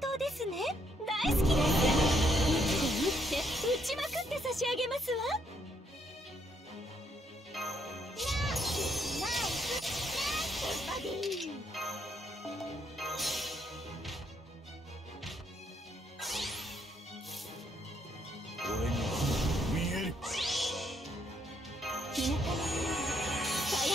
当ですね。大好きです。打って打って打ちまくって差し上げますわ。ナイス。ナイス。バディ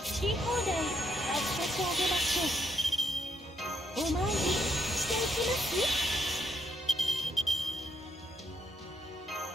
好き放題扱ってあげましょうお参りしていきます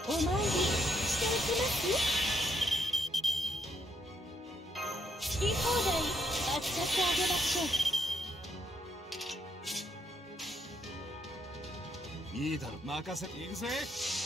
お参りしていきます好き放題扱ってあげましょういいだろ。任せ行くぜ。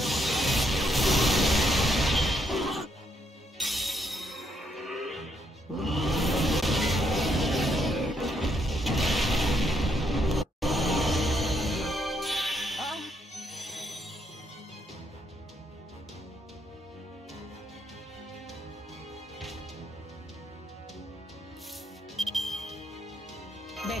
ベル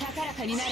高らかになれ。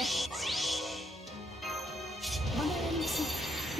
お願いなさい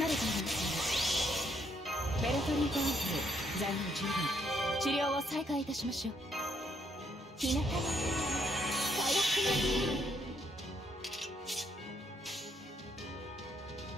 慣れていますベルトリートアンプル残念十分。治療を再開いたしましょう。日向の火薬の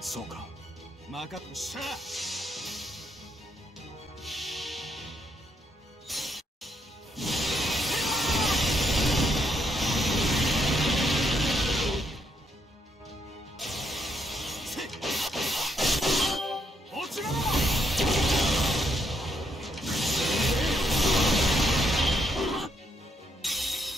そうか。任っしゃ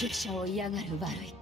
出社を嫌がる悪い。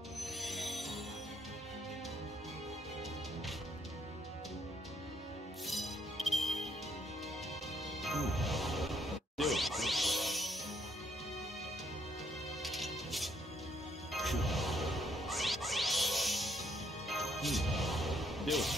では。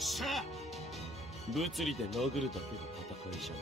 しゃ物理で殴るだけが戦いじゃん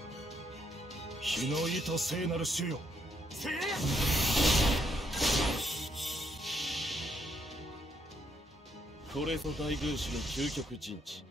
日の糸聖なる主よせいこれぞ大軍師の究極陣地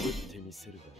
殴ってみせるがいい。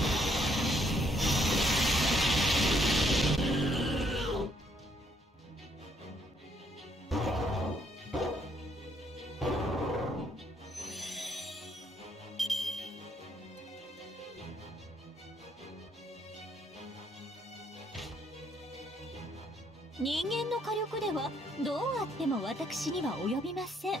人間の火力ではどうあっても私には及びません。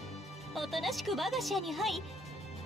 おとなしく我が社に入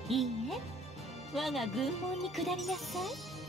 いいえ我が軍門に下りなさい。